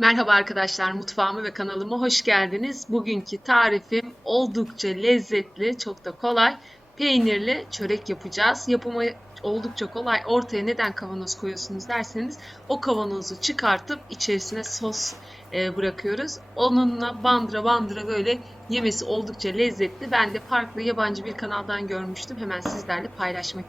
Merhaba arkadaşlar, mutfağıma ve kanalıma hoş geldiniz. Bugünkü tarifim oldukça lezzetli, çok da kolay. Peynirli çörek yapacağız. Yapımı oldukça kolay. Ortaya neden kavanoz koyuyorsunuz derseniz o kavanozu çıkartıp içerisine sos e, bırakıyoruz. Onunla bandıra bandıra böyle yemesi oldukça lezzetli. Ben de farklı yabancı bir kanaldan görmüştüm. Hemen sizlerle paylaşmak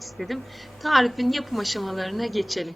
istedim. Tarifin yapım aşamalarına geçelim.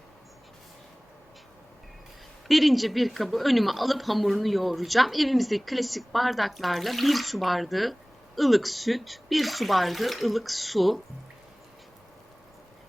Birinci bir kabı önüme alıp hamurunu yoğuracağım. Evimizdeki klasik bardaklarla bir su bardağı ılık süt, bir su bardağı ılık su,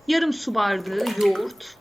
yarım su bardağı yoğurt,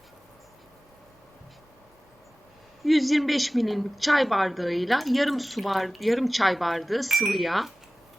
125 milimlik çay bardağıyla yarım su bardağı, yarım çay bardağı sıvı yağ,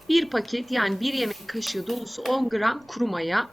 bir paket yani bir yemek kaşığı dolusu 10 gram kuru maya,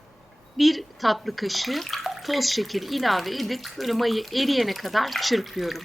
bir tatlı kaşığı toz şekeri ilave edip böyle mayı eriyene kadar çırpıyorum.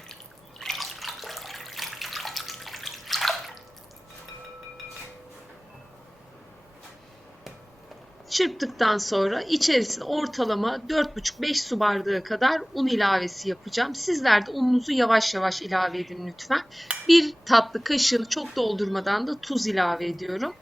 Çırptıktan sonra içerisine ortalama 4,5-5 su bardağı kadar un ilavesi yapacağım. Sizler de ununuzu yavaş yavaş ilave edin lütfen. Bir tatlı kaşığı çok doldurmadan da tuz ilave ediyorum.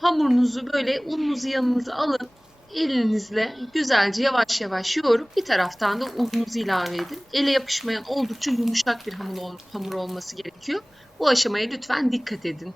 Hamurunuzu böyle ununuzu yanınıza alın. Elinizle güzelce yavaş yavaş yoğurup bir taraftan da ununuzu ilave edin. Ele yapışmayan oldukça yumuşak bir hamur, hamur olması gerekiyor. Bu aşamaya lütfen dikkat edin.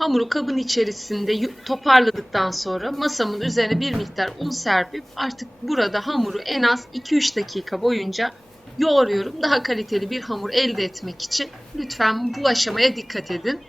Hamuru kabın içerisinde toparladıktan sonra masamın üzerine bir miktar un serpip artık burada hamuru en az 2-3 dakika boyunca yoğuruyorum. Daha kaliteli bir hamur elde etmek için lütfen bu aşamaya dikkat edin.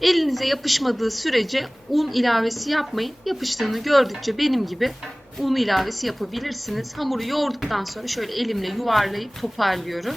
Elinize yapışmadığı sürece un ilavesi yapmayın. Yapıştığını gördükçe benim gibi un ilavesi yapabilirsiniz. Hamuru yoğurduktan sonra şöyle elimle yuvarlayıp toparlıyorum.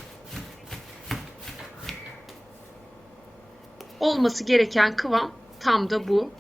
Olması gereken kıvam tam da bu.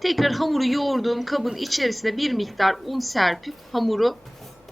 Tekrar hamuru yoğurduğum kabın içerisine bir miktar un serpip hamuru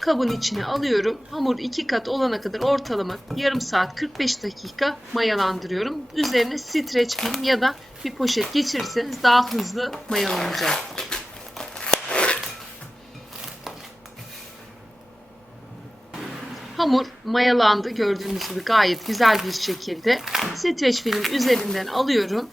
kabın içine alıyorum. Hamur iki kat olana kadar ortalama yarım saat 45 dakika mayalandırıyorum. Üzerine streç film ya da bir poşet geçirirseniz daha hızlı mayalanacaktır. Hamur mayalandı gördüğünüz gibi gayet güzel bir şekilde. Streç film üzerinden alıyorum.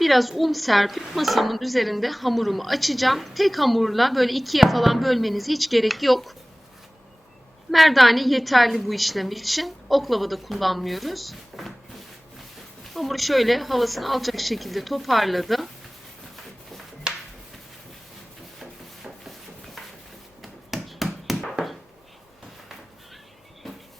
Biraz un serpip masamın üzerinde hamurumu açacağım. Tek hamurla böyle ikiye falan bölmenize hiç gerek yok. Merdane yeterli bu işlem için. Oklava da kullanmıyoruz. Hamuru şöyle havasını alacak şekilde toparladım.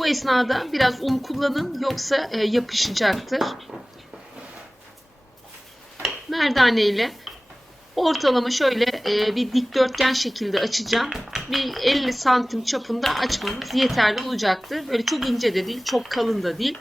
Bu esnada biraz un kullanın yoksa e, yapışacaktır. Merdane ile ortalama şöyle e, bir dikdörtgen şekilde açacağım. Bir 50 santim çapında açmanız yeterli olacaktır. Böyle çok ince de değil, çok kalın da değil.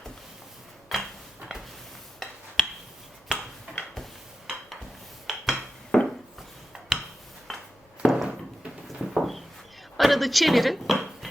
Arada çevirin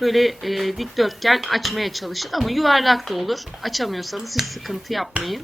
böyle e, dikdörtgen açmaya çalışın ama yuvarlak da olur. Açamıyorsanız hiç sıkıntı yapmayın.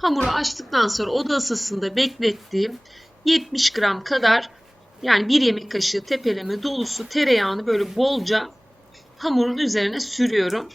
Hamuru açtıktan sonra oda ısısında beklettiğim 70 gram kadar yani bir yemek kaşığı tepeleme dolusu tereyağını böyle bolca hamurun üzerine sürüyorum.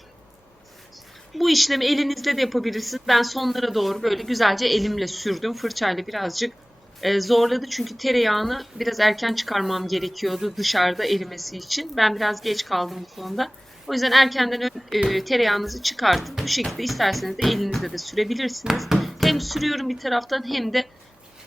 Bu işlemi elinizle de yapabilirsiniz. Ben sonlara doğru böyle güzelce elimle sürdüm. Fırçayla birazcık e, zorladı çünkü tereyağını biraz erken çıkarmam gerekiyordu dışarıda erimesi için. Ben biraz geç kaldım bu konuda. O yüzden erkenden e, tereyağınızı çıkartın. Bu şekilde isterseniz de elinizle de sürebilirsiniz. Hem sürüyorum bir taraftan hem de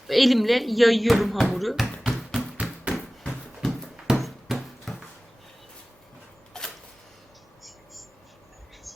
elimle yayıyorum hamuru.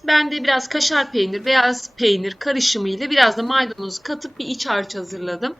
Ben de biraz kaşar peynir, beyaz peynir karışımı ile biraz da maydanoz katıp bir iç harç hazırladım.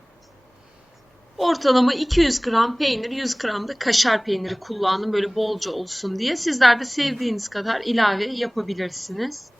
Ortalama 200 gram peynir, 100 gram da kaşar peyniri kullandım böyle bolca olsun diye. Sizler de sevdiğiniz kadar ilave yapabilirsiniz.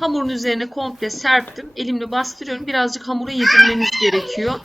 Hamurun üzerine komple serptim. Elimle bastırıyorum. Birazcık hamura yedirmeniz gerekiyor.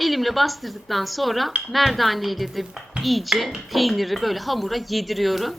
Elimle bastırdıktan sonra merdane ile de iyice peyniri böyle hamura yediriyorum.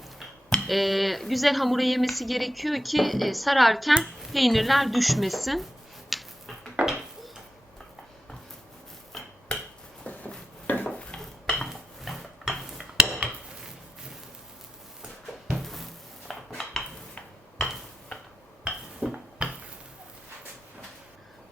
Ee, güzel hamura yemesi gerekiyor ki e, sararken peynirler düşmesin.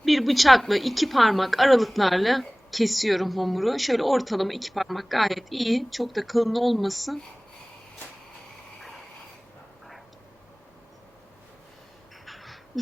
Bir bıçakla iki parmak aralıklarla kesiyorum hamuru. Şöyle ortalama iki parmak gayet iyi. Çok da kalın olmasın.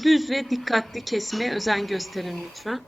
Düz ve dikkatli kesmeye özen gösterin lütfen.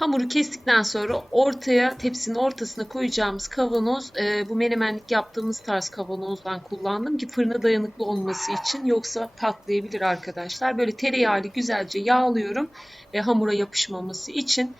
Hamuru kestikten sonra ortaya tepsinin ortasına koyacağımız kavanoz e, bu menemenlik yaptığımız tarz kavanozdan kullandım ki fırına dayanıklı olması için yoksa patlayabilir arkadaşlar. Böyle tereyağıyla güzelce yağlıyorum e, hamura yapışmaması için.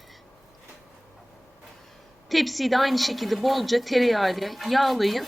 Tepsiyi de aynı şekilde bolca tereyağıyla yağlayın.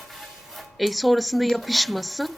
E, sonrasında yapışmasın.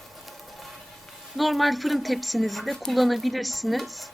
Normal fırın tepsinizi de kullanabilirsiniz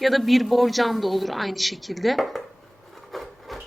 ya da bir borcam da olur aynı şekilde.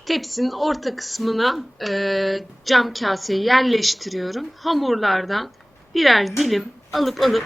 Tepsinin orta kısmına e, cam kaseyi yerleştiriyorum. Hamurlardan birer dilim alıp alıp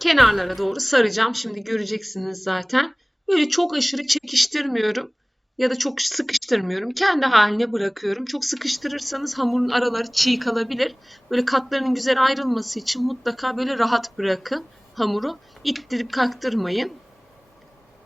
kenarlara doğru saracağım. Şimdi göreceksiniz zaten. Böyle çok aşırı çekiştirmiyorum ya da çok sıkıştırmıyorum. Kendi haline bırakıyorum. Çok sıkıştırırsanız hamurun araları çiğ kalabilir. Böyle katlarının güzel ayrılması için mutlaka böyle rahat bırakın hamuru. İttirip kaktırmayın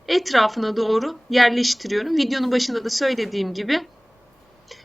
etrafına doğru yerleştiriyorum. Videonun başında da söylediğim gibi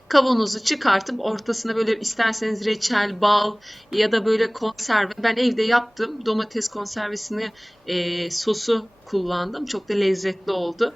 kavanozu çıkartıp ortasına böyle isterseniz reçel, bal ya da böyle konserve. Ben evde yaptım. Domates konservesini e, sosu kullandım. Çok da lezzetli oldu.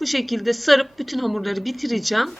Bu şekilde sarıp bütün hamurları bitireceğim.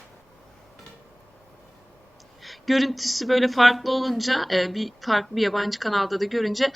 Görüntüsü böyle farklı olunca e, bir farklı bir yabancı kanalda da görünce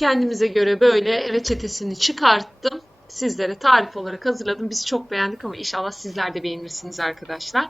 Kendimize göre böyle reçetesini çıkarttım. Sizlere tarif olarak hazırladım. Biz çok beğendik ama inşallah sizler de beğenirsiniz arkadaşlar.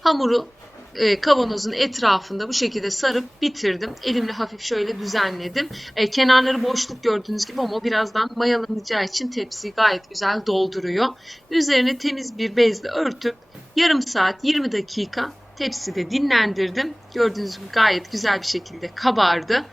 Hamuru e, kavanozun etrafında bu şekilde sarıp bitirdim. Elimle hafif şöyle düzenledim. E, kenarları boşluk gördüğünüz gibi ama o birazdan mayalanacağı için tepsiyi gayet güzel dolduruyor. Üzerine temiz bir bezle örtüp yarım saat 20 dakika tepside dinlendirdim. Gördüğünüz gibi gayet güzel bir şekilde kabardı.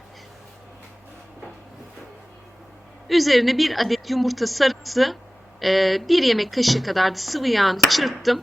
Üzerine bir adet yumurta sarısı, e, bir yemek kaşığı kadar da sıvı yağını çırptım.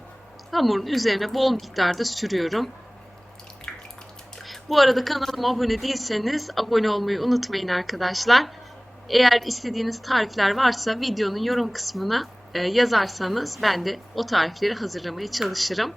Hamurun üzerine bol miktarda sürüyorum. Bu arada kanalıma abone değilseniz abone olmayı unutmayın arkadaşlar. Eğer istediğiniz tarifler varsa videonun yorum kısmına e, yazarsanız ben de o tarifleri hazırlamaya çalışırım.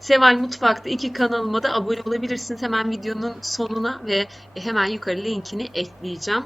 Seval Mutfak'ta iki kanalıma da abone olabilirsiniz. Hemen videonun sonuna ve hemen yukarı linkini ekleyeceğim.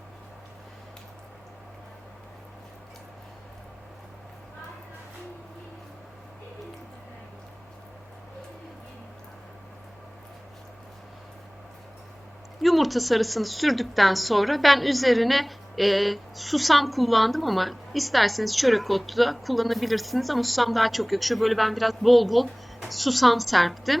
Yumurta sarısını sürdükten sonra ben üzerine e, susam kullandım ama isterseniz çörek otu da kullanabilirsiniz ama susam daha çok yakışıyor. Böyle ben biraz bol bol susam serptim.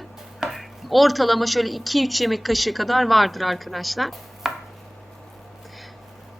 Ortalama şöyle 2-3 yemek kaşığı kadar vardır arkadaşlar.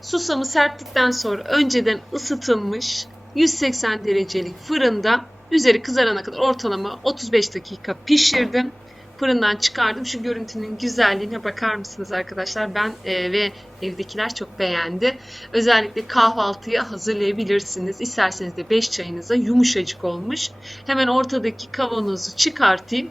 Susamı serptikten sonra önceden ısıtılmış 180 derecelik fırında üzeri kızarana kadar ortalama 35 dakika pişirdim. Fırından çıkardım. Şu görüntünün güzelliğine bakar mısınız arkadaşlar? Ben e, ve evdekiler çok beğendi. Özellikle kahvaltıya hazırlayabilirsiniz. İsterseniz de 5 çayınıza yumuşacık olmuş. Hemen ortadaki kavanozu çıkartayım.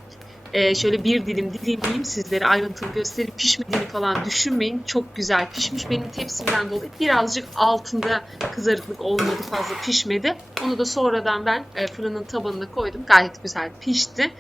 Ee, şöyle bir dilim dilimleyeyim sizlere ayrıntılı gösterip pişmediğini falan düşünmeyin. Çok güzel pişmiş. Benim tepsimden dolayı birazcık altında kızarıklık olmadı fazla pişmedi. Onu da sonradan ben e, fırının tabanına koydum. Gayet güzel pişti.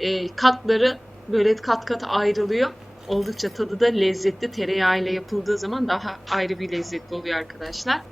E, katları böyle kat kat ayrılıyor. Oldukça tadı da lezzetli. Tereyağı ile yapıldığı zaman daha ayrı bir lezzetli oluyor arkadaşlar.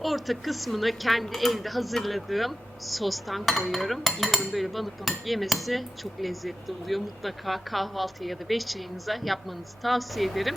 Orta kısmını kendi evde hazırladığım sostan koyuyorum. İnanın böyle banıp banıp yemesi çok lezzetli oluyor. Mutlaka kahvaltıya ya da beş çayınıza yapmanızı tavsiye ederim.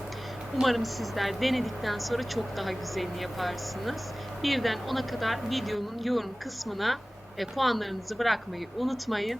Umarım sizler denedikten sonra çok daha güzelini yaparsınız. Birden 10'a kadar videonun yorum kısmına e, puanlarınızı bırakmayı unutmayın.